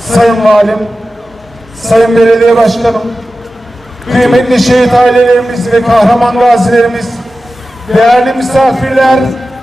Sayın Valim, Sayın Belediye Başkanım, kıymetli şehit ailelerimiz ve kahraman gazilerimiz, değerli misafirler,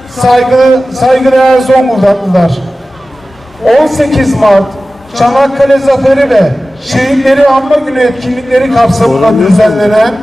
saygılı, saygıdeğer Zonguldaklılar. 18 Mart Çanakkale Zaferi ve Şehitleri Anma Günü etkinlikleri kapsamında düzenlenen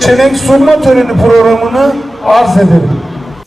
çelenk sunma töreni programını arz ederim.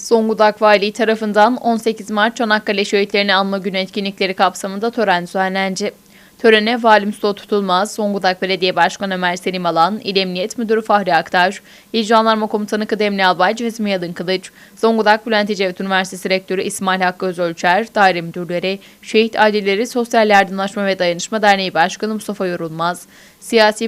Zonguldak Valiliği tarafından 18 Mart Çanakkale Şehitlerini Anma Günü etkinlikleri kapsamında tören düzenlendi. Törene Vali Mustafa Tutulmaz, Zonguldak Belediye Başkanı Ömer Selim Alan, İl Emniyet Müdürü Fahri Aktaş, İl Jandarma Komutanı Kıdemli Albay Cezmi Yalın Kılıç, Zonguldak Bülent Ecevit Üniversitesi Rektörü İsmail Hakkı Özölçer, daire müdürleri, Şehit Aileleri Sosyal Yardımlaşma ve Dayanışma Derneği Başkanı Mustafa Yorulmaz, siyasi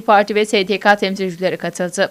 parti ve STK temsilcileri katıldı.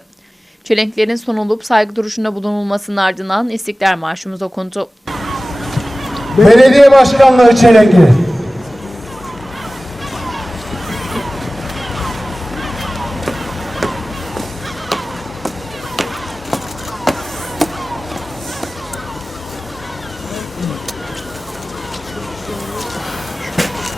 Çelenklerin sonulup saygı duruşunda bulunulmasının ardından İstiklal Marşımız okundu. Belediye Başkanlığı çelengi.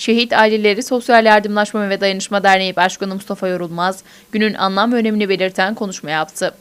Şehit Aileleri Sosyal Yardımlaşma ve Dayanışma Derneği Başkanı Mustafa Yorulmaz, günün anlam ve önemini belirten konuşma yaptı.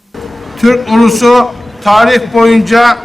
Türk ulusu tarih boyunca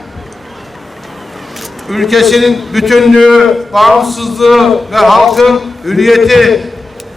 ülkesinin bütünlüğü, bağımsızlığı ve halkın hürriyeti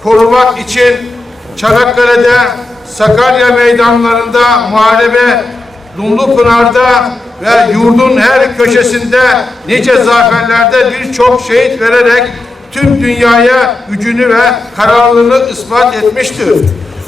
korumak için Çanakkale'de, Sakarya meydanlarında muharebe, Dumlupınar'da ve yurdun her köşesinde nice zaferlerde birçok şehit vererek tüm dünyaya gücünü ve kararlılığını ispat etmiştir.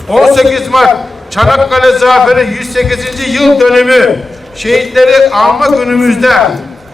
18 Mart Çanakkale Zaferi 108. yıl dönümü şehitleri anma günümüzde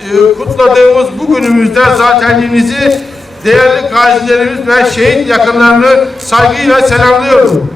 e, kutladığımız bu günümüzde zatenliğinizi değerli gazilerimiz ve şehit yakınlarını saygıyla selamlıyorum.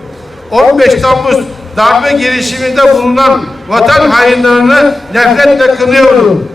15 Temmuz darbe girişiminde bulunan vatan hainlerini nefretle kınıyorum.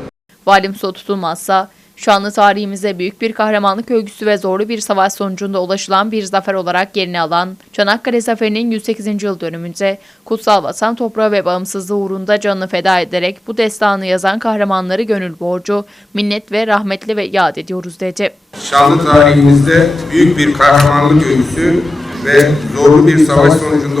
Vali Mustafa Tutulmazsa, şanlı tarihimize büyük bir kahramanlık öyküsü ve zorlu bir savaş sonucunda ulaşılan bir zafer olarak yerini alan Çanakkale Zaferi'nin 108. yıl dönümünde kutsal vatan toprağı ve bağımsızlığı uğrunda canını feda ederek bu destanı yazan kahramanları gönül borcu, minnet ve rahmetle ve yad ediyoruz dedi. şanlı tarihimizde büyük bir kahramanlık öyküsü ve zorlu bir savaş sonucunda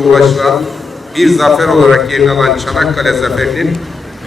ulaşılan bir zafer olarak yerini alan Çanakkale Zaferi'nin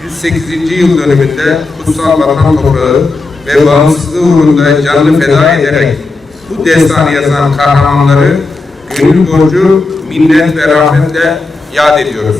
108. yıl dönümünde kutsal vatan toprağı ve bağımsızlığı uğrunda canını feda ederek bu destanı yazan kahramanları gönül borcu, minnet ve rahmetle yad ediyoruz.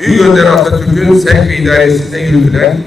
Büyük Önder Atatürk'ün sevk idaresinde yürütülen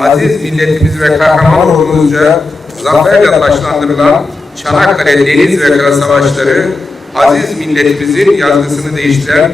aziz milletimiz ve kahraman ordumuzca zaferle taşlandırılan Çanakkale Deniz ve Kara Savaşları aziz milletimizin yazgısını değiştiren,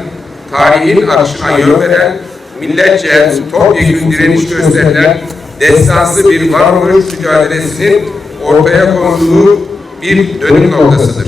tarihin akışına yön veren, milletçe topyekun direniş gösterilen destansı bir varoluş mücadelesinin ortaya konduğu bir dönüm noktasıdır.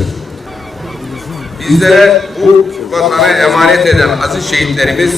Bizlere bu vatana emanet eden aziz şehitlerimiz,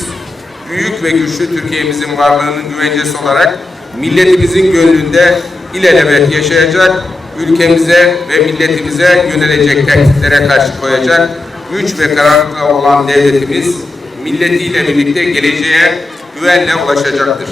büyük ve güçlü Türkiye'mizin varlığının güvencesi olarak milletimizin gönlünde ilelebet yaşayacak, ülkemize ve milletimize yönelecek tehditlere karşı koyacak güç ve kararlılıkla olan devletimiz, milletiyle birlikte geleceğe güvenle ulaşacaktır.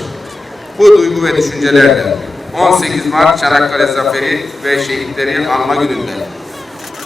Bu duygu ve düşüncelerle 18 Mart Çanakkale Zaferi ve Şehitleri Anma Günü'nde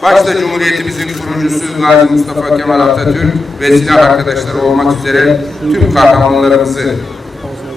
Başta Cumhuriyetimizin kurucusu Gazi Mustafa Kemal Atatürk ve silah arkadaşları olmak üzere tüm kahramanlarımızı,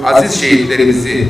aziz şehitlerimizi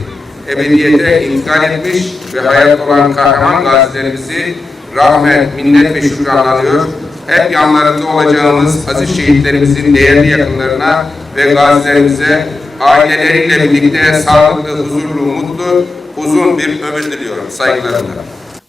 ebediyete intikal etmiş ve hayat olan kahraman gazilerimizi rahmet, minnet ve şükranlanıyor. Hep yanlarında olacağımız aziz şehitlerimizin değerli yakınlarına ve gazilerimize aileleriyle birlikte sağlıklı, huzurlu, mutlu, uzun bir ömür diliyorum saygılarımla.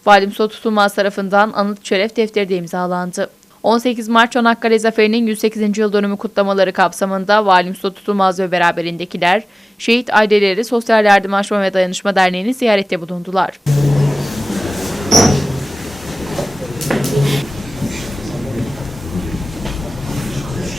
Vali Mustafa Tutulmaz tarafından anıt şeref defteri de imzalandı. 18 Mart Çanakkale Zaferi'nin 108. yıl dönümü kutlamaları kapsamında Vali Mustafa Tutulmaz ve beraberindekiler, şehit aileleri Sosyal Yardımlaşma ve Dayanışma Derneği'ni ziyarette bulundular.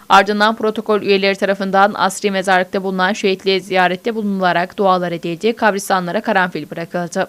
Ardından protokol üyeleri tarafından asri mezarlıkta bulunan şehitliğe ziyarette bulunularak dualar edildi, kabristanlara karanfil bırakıldı.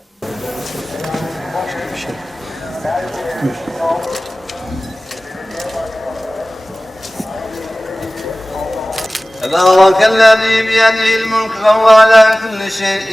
تبارك الذي بيده الملك وهو على كل شيء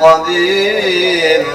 قدير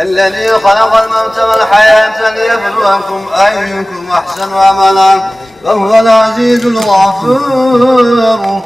الذي خلق الموت والحياة ليبلوكم أيكم أحسن عملا وهو العزيز الغفور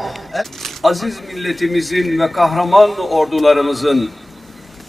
aziz milletimizin ve kahraman ordularımızın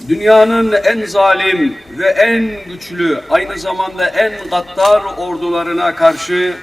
dünyanın en zalim ve en güçlü aynı zamanda en gaddar ordularına karşı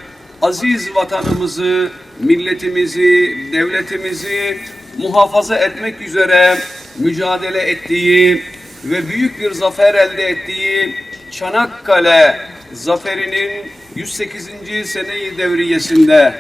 aziz vatanımızı, milletimizi, devletimizi muhafaza etmek üzere mücadele ettiği ve büyük bir zafer elde ettiği Çanakkale zaferinin 108. seneyi devriyesinde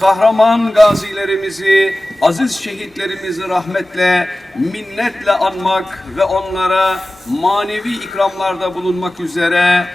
kahraman gazilerimizi, aziz şehitlerimizi rahmetle, minnetle anmak ve onlara manevi ikramlarda bulunmak üzere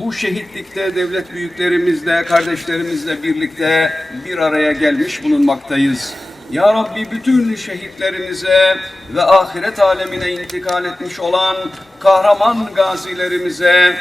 bu şehitlikte devlet büyüklerimizle, kardeşlerimizle birlikte bir araya gelmiş bulunmaktayız. Ya Rabbi bütün şehitlerimize ve ahiret alemine intikal etmiş olan kahraman gazilerimize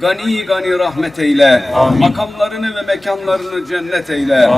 gani gani rahmet eyle. Makamlarını ve mekanlarını cennet eyle.